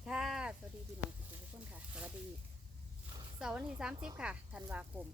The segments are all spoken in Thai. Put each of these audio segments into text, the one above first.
ดีค่ะ สวัสดีพี่น้องทุกคนค่ะ สวัสดี เสาร์วันที่สามสิบค่ะ ธันวาคม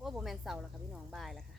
ว่าโบแมนเสาร์แล้วค่ะพี่น้องบ่ายแล้วค่ะ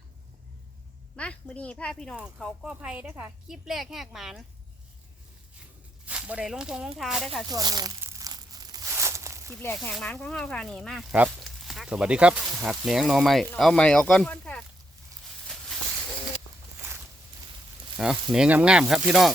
มามือนี้พาพี่น้องเขาก็ภัยเด้วยค่ะ คลิปแรกแหกหมันบ่ได้ลงทงลงทาเด้วยค่ะช่วงนี้คลิปแรกแหกหมันของเฮาค่ะนี่มาครับ สวัสดีครับ หักแหนงหนอไม้เอาไม้เอาก่อน ค่ะเอาแหนงงามๆครับพี่น้อง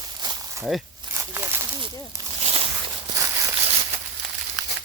เฮ้ย เดี๋ยวที่นี่เด้อ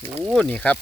โอ้นี่ครับ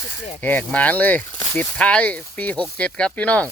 คลิปแรกแหกหมานเลยปิดท้ายปีหกเจ็ดครับพี่น้อง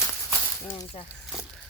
แม่นจ้ะ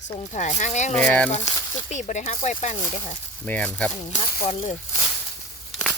ส่งถ่ายห้างแรงลงแม่น ก่อนทุกปีบ่ได้ฮักไว้ป้านนี้เด้อค่ะ แมนครับ อันนี้ฮักก่อนเลย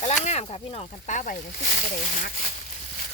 กำลังงามค่ะพี่น้องคันป้าใบนี่คือสิบ่ได้ฮัก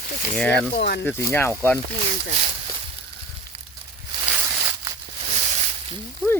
คือสิแมเสียนก่อนคือสีเหงาก่อนแม่นจ้ะอุ้ย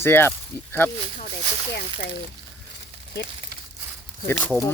แซ่บอีกครับที่เฮาได้ไปแกงใส่เฮ็ดเห็ดขม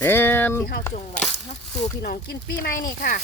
แมนที่เฮาจงไว้เนาะสู่พี่น้องกินปีใหม่นี่ค่ะ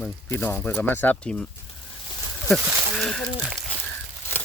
มึงพี่น้องเพื่อก็มาซับทิมอันนี้เพิ่น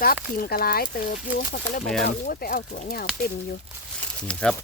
ซับทิมกระลายเติบอยู่เพิ่นก็เลยบอกแม่ว่านโอ้ยไปเอาถั่วเหยาวเต็มอยู่นี่ครับ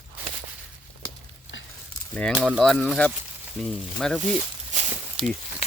แหนงอ่อนๆครับ นี่มาทั้งพี่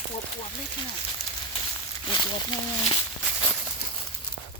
ปวดปวดเลยค่ะปวดปวดแห้ง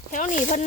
แถวนี้เพิ่น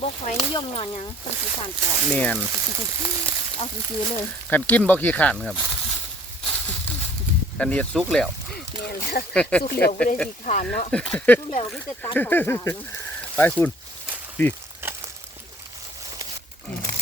บ่ค่อยนิยมนอนหยังเพิ่นสิทานปวดแมน เอาซื้อๆเลยขันกินบ่ขี้ขานครับขันเห็ดสุกแล้วเนี่ยแหละสุกเหลวบ่ได้สิขานเนาะสุกเหลวก็จะตัดของขานเนาะไปคุณ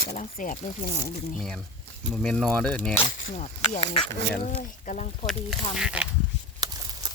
กำลังแสบเลยพี่น้องดึงแมนี่นโมเมนนอเด้อแหนงหยอดเดี่ยวนี่แม่เอ้นยกำลังพอดีทำจ้ะ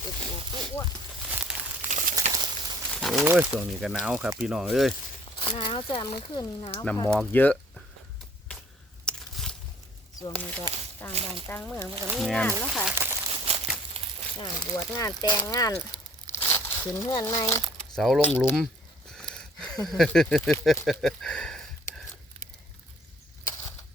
โอ้โหอ้วนโอ้ยช่วงนี้ก็หนาวครับพี่น้องเอ้ยหนาวจ้ะเมื่อคืนนี้หนาวน้ำหมค่ะอกเยอะ ช่วงนี้ก็ต่างบ้านต่างเมืองมันก็มีแม่นงานเนาะค่ะงานบวชงานแต่งงานขึ้นเฮือนใหม่เสาลงหลุม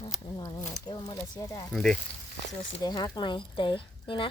อะนอนยังไงเกี่ยวมาเลเซียได้นั่นดิสัวสิได้ฮักไหมเด้นี่นะ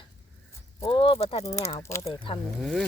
โอ้บ่ทันหยาวพอแต่ทำเออ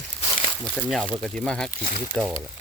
มันสัญญาเพื่อกติมาฮักถิ่นคือเก่าละ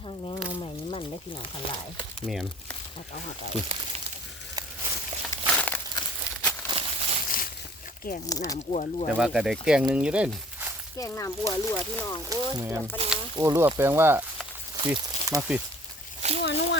ทางแมงเอาใหม่นี่มันได้พี่น้องขันหลาย แมนหักเอาหักเอาแกงน้ำอัวรัวแต่ว่าก็ได้แกงหนึ่งอยู่ได้นี่แกงน้ำอัวรัวพี่น้องโอ้ยเสียบปัญญาโอ้รู้ว่าแปลงว่าฟิมาฟินัวนัว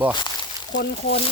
บ่คนคน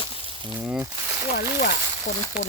อืมอัวรัวคนคน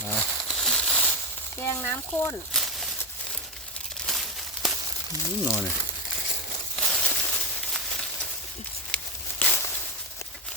เอาแกงน้ำข้นนี่นอนนี่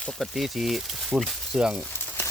ปกติสีฝุ่นเสื่อง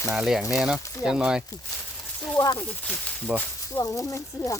หนาแหลงแน่เนาะจังน้อยส่วงบ่ส่วงมันเป็นเสื่อง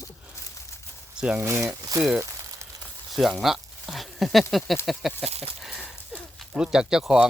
เสื่องนี่คือเสื่องเนาะ รู้จักเจ้าของ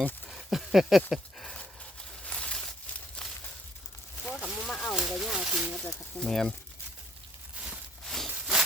เพราะคำว่ามาเอานี่ก็ยากจริงนะแต่ครับแมน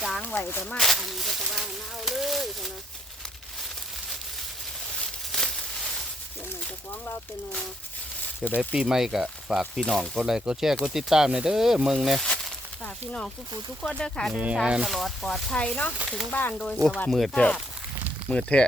จางไหวแต่มากอันนี้ก็จะว่ามาเอาเลยใช่ไหมเดี๋ยวมันจะฟ้องเราเป็นว่าจะได้ปีใหม่ก็ฝากพี่น้องก็ไลค์ก็แชร์ก็ติดตามหน่อยเด้อเมืองเนี่ย ฝากพี่น้องทุกผู้ทุกคนเด้อค่ะแม่เดินนทางตลอดปลอดภัยเนาะถึงบ้านโดยโอ้สวัสมืดิดแท้ภาพมือแท้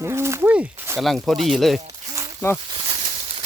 โอ้โอ้ยกำลังพอดีเลย เนาะ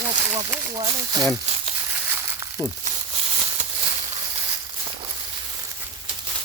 อวบอวบอวบเลยแมนพุ่น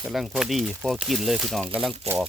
กำลังพอดี พอกินเลยพี่น้องกำลังปอก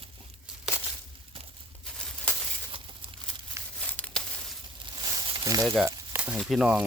ยัง ได้กะให้พี่น้อง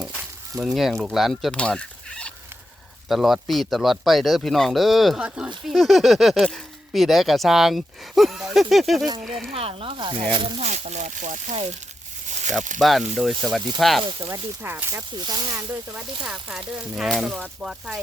เมืองแย่งลูกหลานจนหอด ตลอดปีตลอดไปเด้อพี่น้องเด้อ ขอตอนปีปีใดกะสร้างใดที่กำลังเดินทางเนาะค่ะแม่น เดินทางตลอดปลอดภัยกลับบ้านโดยสวัสดิภาพ โดยสวัสดิภาพกับผีทำงานโดยสวัสดิภาพค่ะเดินแม่ทางนตลอดปลอดภัย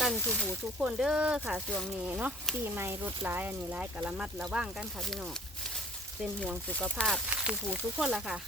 กันทุกผู้ทุกคนเด้อค่ะช่วงนี้เนาะปีใหม่รถร้ายอันนี้ร้ายกะระมัดระวังกันค่ะพี่น้องเป็นห่วงสุขภาพทุกผู้ทุกคนละค่ะ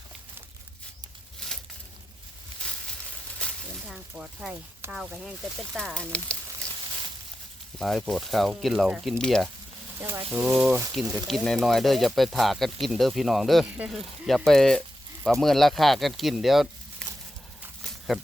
เดิน ทางปลอดภัยข้าวกับแห้งจะเป็นตาอันนี้หลายโปวดเขาวกินเหล้ากินเบียร์จะว่าโอ้กินก็กินน้อยๆเด้ออย่าไปถากันกินเด้อพี่น้องเด้ออย่าไปประเมินราคากันกินเดี๋ยวกัน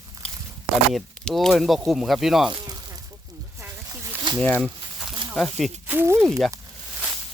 อันนี้โอ้ยมันบ่คุ้มครับพี่น้องแม่นค่ะควบคุมราคาราคเมียนต้องเฮาอะพี่อุ้ยอย่า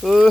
เออ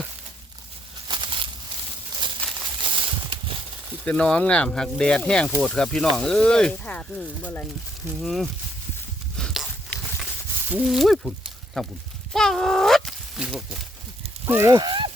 แต่น้อมงามหักแดดแห้งโพดครับพี่น้องเอ้ยได้ภาพหนึ่งบ่ละนี่อืมอุ้ยผุนทางผุนป๊าดนี่พวกผมโอ้โห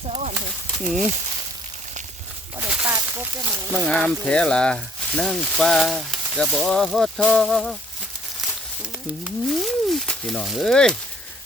เจ้าอันเถอะอืมบ่ได้ปาดกบจังมางามแท้ล่ะนั่งฟ้ากระบอกทออืมพี่น้องเอ้ย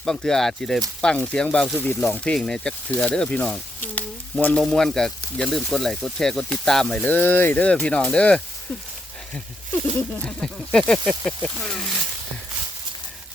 บางเถื่ออาจสิได้ฟังเสียงบาวสวีทร้องเพลงในจักเถื่อเด้อพี่น้องอืม มวนบ่มวนก็อย่าลืมกดไลค์กดแชร์กดติดตามไว้เลย เด้อพี่น้องเด้อ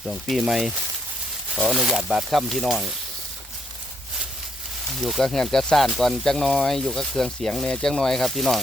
สองปีใหม่ขออนุญาตบาดค่ำพี่น้องอยู่กับเฮือนกับซ่านก่อนจังน้อย อยู่กับเครื่องเสียงเนี่ยจังน้อยครับพี่น้อง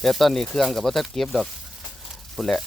แต่ตอนนี้เครื่องกับว่าทัดเก็บดอกพุ่นแหละ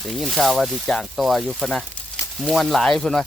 ได้ยินข่าวว่าที่จ้างต่ออยู่พะนะมวนหลายพุ่นว่า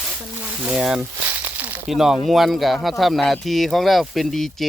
เอาคนม่วนแมน พี่น้องมวนกับเขาทำหน้าที่ของเราเป็นดีเจ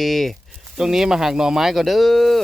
ตรงนี้มาหักหน่อไม้ก็เด้อ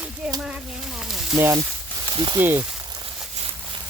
ดีเจมากยังมองเห็นแมนดีเจ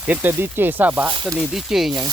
เห็นแต่ดีเจซาบะตอนนี้ดีเจหยัง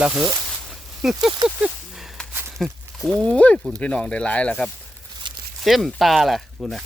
ละเหอะอุ้ยฝุ่นพี่น้องได้หลายแล้วครับ เต็มตาล่ะฝุ่นนะ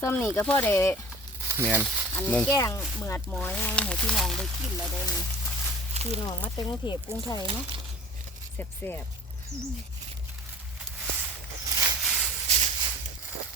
ซ้ำนี่ก็พ่อได้แมนอันมึงแกงเหมือดหมอยให้ให้พี่น้องได้กินแล้วได้นี่ พี่น้องมาเต็งเทพกรุงไทยเนาะแซ่บ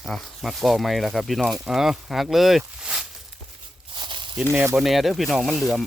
อะมาก่อไม้แล้วครับ พี่น้องเอ้าหักเลยกินแหน่บ่แหน่เด้อพี่น้องมันเหลื่อม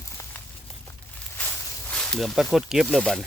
เหลื่อมปัดโคตรเก็บเลยบัด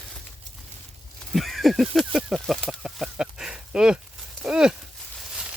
เออเออ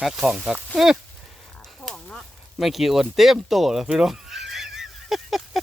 หักของครับเอ้อๆท้องเนาะไม่ขี้อ่อนเต็มโตแล้วพี่น้อง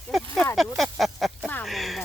จะผ้าดุดมามองไหน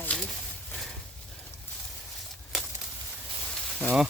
เนาะ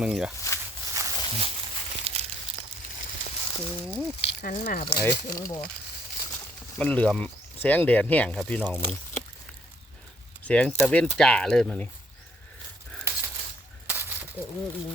มึงอย่าหันมาบ่ไหนเห็นบ่มันเหลื่อมแสงแดดแห้งครับพี่น้องมันแสงตะเว้นจ่าเลยมันนี่เอออุ้งอิง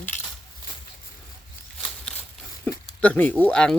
ตัวนี้อูอัง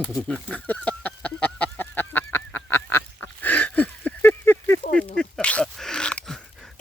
โอ้ยเนาะแต่ละ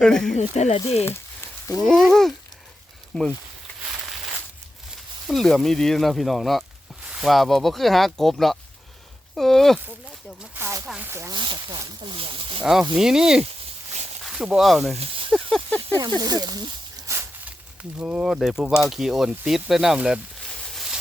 มือแต่ละเดย์โอ้ยมึง มันเหลื่อมมีดีนะพี่น้องเนาะว่าบอกว่าคือหากบเนาะเออผมแล้วเดี๋ยวมาทายทางเสียงสะท้อนก็เลียงเอานี่นี่คือบ่เอาเนี่ยแม่ไม่เห็นโอ้ได้ผู้บ่าวขี่โอนติดไปน้ำแล้ว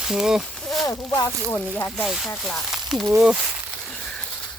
โอ้เออผู้บ่าวพี่โอนนี่อยากได้คักละโห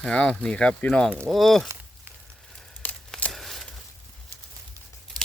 เอานี่ครับพี่น้องโอ้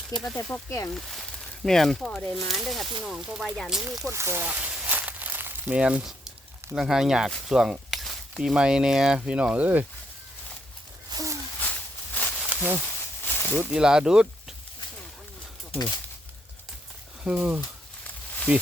เก็บเอาแต่พวกแกงเมียนพ่อได้หมานเด้วยค่ะพี่น้องเพราะว่ายันไม่มีคนปอกเมียนลังหาหยากช่วงปีใหม่เนี่ยพี่น้องเอ้ยเอาดูดอีหลาดูดเออพี่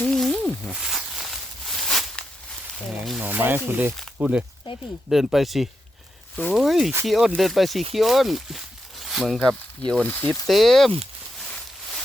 อื้อหือแหงหน่อไม้คุณเด้คุณเด้ได้พี่เดินไปสิโอ้ยขี้อ้นเดินไปสิขี้อ้น มึงครับขี้อ้นติดเต็ม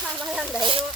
ทางมาทางไหนเนาะ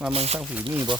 มาเมืองสร้างผีมีบ่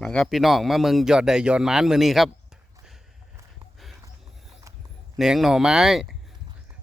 มาครับพี่น้องมาเมืองยอดได้ยอดหมานมือนี้ครับแหนงหน่อไม้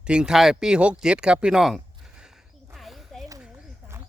ทิ้งท้ายปีหกเจ็ดครับพี่น้องทิ้งถ่ายอยู่ใจมึงที่สาม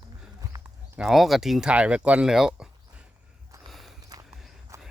เหงาก็ทิ้งถ่ายไว้ก่อนแล้ว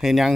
เห็นยัง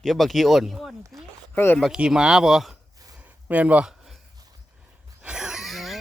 เก็บบักขี้อ้นพี่โอนพี่เขาเอินบักขี้ม้าบ่แม่นบ่น้อ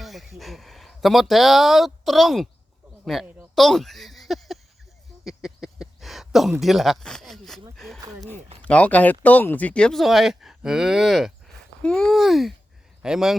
งบักขี้อุดทั้งหมดแถวตรง เนี่ย ตรงตรงที่ละอันที่สิมาเก็บเกินนี่เหงาก็ให้ตรงสิเก็บซอยเออเฮ้ยให้มึง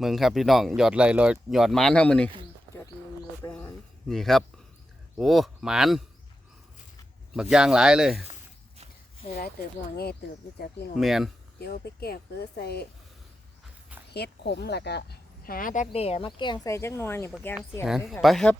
มึงครับพี่น้องหยอดไหลลอยหยอดหมานเท่ามือนี่จดลืมเลยไปงั้น นี่ครับ โอ้หมานบักย่างหลายเลยได้ หลายเติบหน่อยแง่เติบอยู่จ้ะพี่น้องแมนเดี๋ยวไปแกงเพื่อใส่เฮ็ดขมแล้วก็หาดักแด่มาแกงใส่จักหน่อยนี่บักย่างเสียบนะเลยค่ะไปครับ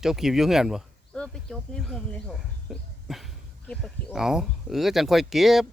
เจ้าขีบอยู่เหือนบ่เออไปจบในหุมเลยโถเก็บปลาขี้โอนเอาเออจังค่อยเก็บ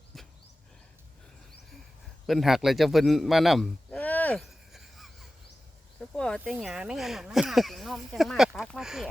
เพิ่นหักแล้วจะเพิ่นมานํเออก็พวกแต่หยาไม่งั้นหนังน้ำหักหรือนอมจังมากคักมาเที่ย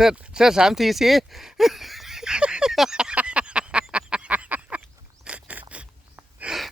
เสื้อเสื้อสามทีสิ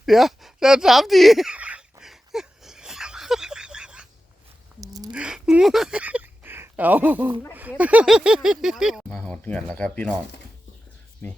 เดี๋ยวเสื้อสามทีเอามาเก็บของหัวลงมาหอดเงินแล้วครับพี่น้อง นี่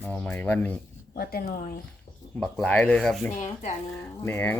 หนอใหม่วันนี้ว่าแต่น้อย บักหลายเลยครับนี่แหนงจ้ะแหนงแหนง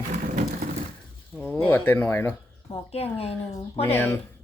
โอ้ว่าแต่หน่อยเนาะหอแกงไงหนึ่งแม่นแ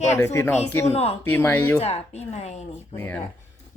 กงพอได้พี่น้องกินสู่องปีใหม่อยู่จ้ะปีใหม่นี่เพิ่นแม่นก็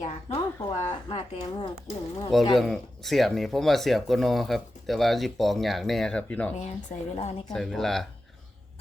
อยากเนาะเพราะว่ามาแต่เมืองกุ้งเมืองว่าเรื่องเสียบนี่ผมว่าเสียบก็นอครับ แต่ว่าสิปอกยากแน่ครับพี่น้องแม่นใส่เวลาในการใช้เวลา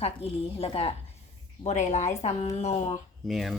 คักอีหลีแล้วก็บ่ได้หลายซ้ำนอเมียน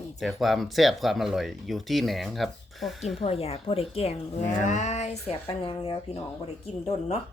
นี่จ้ะแต่ความแซ่บความอร่อยอยู่ที่แหนงครับ พอกินพออยากพอได้แกงแม่นว้ายเสียบปันยังแล้วพี่น้องบ่ได้กินดนเนาะ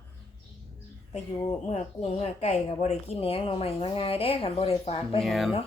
ไปอยู่เมืองกุ้งเมืองไก่ก็บ่ได้กินแหนงหน่อใหม่มาง่ายเด้คันบ่ได้ฝากไปให้เนาะ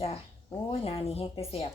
จ้ะโอ้ยหนานี่แฮงแต่เสียบ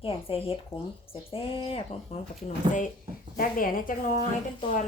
แกงใส่เห็ดขมแซ่บๆหอมๆกับพี่น้องใส่ดักแด่เนี่ยจักหน้อยเป็นตอน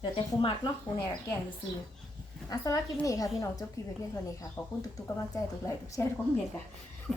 เดี๋ยวแต่ผู้มักเนาะผู้แหน่ก็แกงซื่อๆอะสำหรับคลิปนี้ค่ะพี่น้องจบคลิปไปเพียงเท่านี้ค่ะขอบคุณทุกๆกำลังใจทุกไลค์ทุกแชร์ทุกคอมเมนต์ค่ะ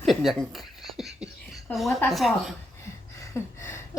เป็นหยังขอบคุณว่าตากล้อง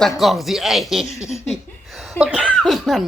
ตะกล่องสิไอ้ นั่น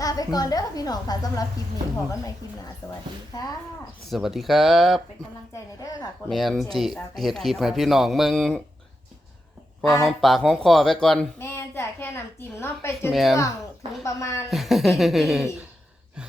ลาไปก่อนเด้อพี่น้องค่ะสำหรับคลิปนี้พอกันใหม่คลิปหน้าสวัสดีค่ะ สวัสดีครับเป็นกำลังใจในเด้อค่ะกดไลแมค์นกดแชสิร์สาวไก่เฮ็ดคลิปให้สาวพี่น้องมึงพอหอมปากหอมคอไว้ก่อน แม่นจ้ะแค่น้ำจิ้มเนาะไปจนแม่ช่น วงถึงประมาณสิ้นปี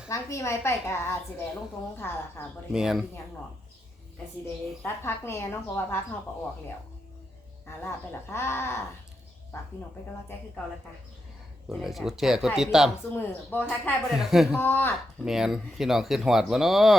หล้างปีใหม่ไปก็อาจสิได้ลงตรงลงคาล่ะค่ะบ่ได้แม่นเป็นหยังหรอกก็สิได้ตัดพักแน่เนาะเพราะว่าพักเฮาก็ออกแล้ว อาลาไปและค่ะฝากพี่น้องเป็นกำลังใจคือเก่าแล้วค่ะกดไลค์กดแชร์กดติดตามซุมือบ่ทักทายบ่ได้ดอกคือฮอดแมนพี่น้องขึ้นหอดวะเนาะ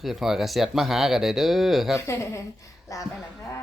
ขึ้นหอดกระเสียดมาหากันได้เด้อครับ ลาไปและค่ะ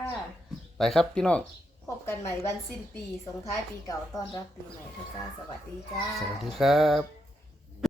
ไปครับพี่น้องพบกันใหม่วันสิ้นปีส่งท้ายปีเก่าต้อนรับปีใหม่ทุกท่านสวัสดีจ้า สวัสดีครับ